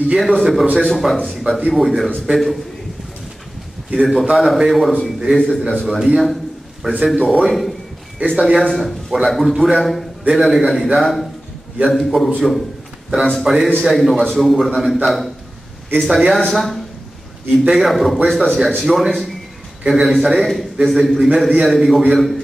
Siguiendo este proceso participativo y de respeto y de total apego a los intereses de la ciudadanía, presento hoy esta alianza por la cultura de la legalidad y anticorrupción, transparencia e innovación gubernamental. Esta alianza integra propuestas y acciones que realizaré desde el primer día de mi gobierno.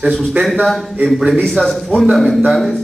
Se sustenta en premisas fundamentales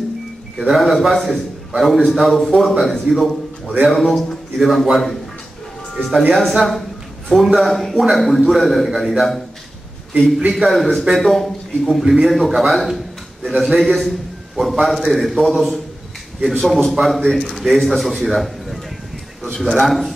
que darán las bases para un Estado fortalecido, moderno y de vanguardia. Esta alianza funda una cultura de la legalidad que implica el respeto y cumplimiento cabal de las leyes por parte de todos quienes somos parte de esta sociedad. Los ciudadanos,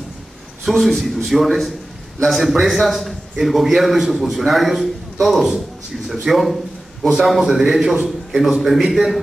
sus instituciones, las empresas, el gobierno y sus funcionarios, todos, sin excepción, gozamos de derechos que nos permiten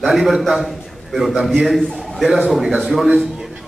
la libertad, pero también de las obligaciones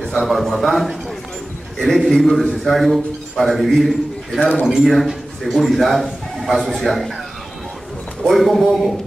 que salvaguardan el equilibrio necesario para vivir en armonía, seguridad y paz social. Hoy convoco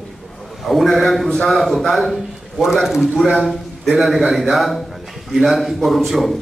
a una gran cruzada total por la cultura de la legalidad y la anticorrupción.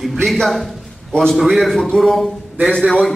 Implica construir el futuro desde hoy,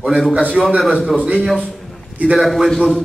con la educación de nuestros niños y de la juventud,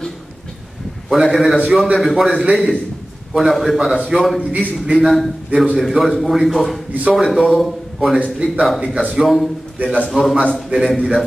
con la generación de mejores leyes, con la preparación y disciplina de los servidores públicos y sobre todo con la estricta aplicación de las normas de la entidad.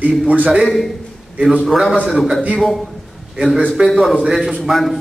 Impulsaré en los programas educativos el respeto a los derechos humanos,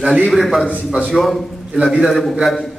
la libre participación en la vida democrática,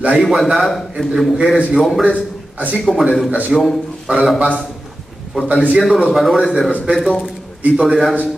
la igualdad entre mujeres y hombres, así como la educación para la paz, fortaleciendo los valores de respeto y tolerancia.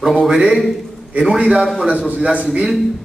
Promoveré en unidad con la sociedad civil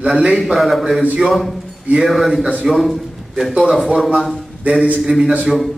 la ley para la prevención y erradicación de toda forma de discriminación.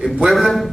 En Puebla,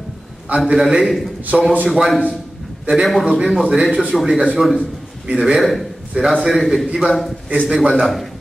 ante la ley, somos iguales. Tenemos los mismos derechos y obligaciones. Mi deber será hacer efectiva esta igualdad.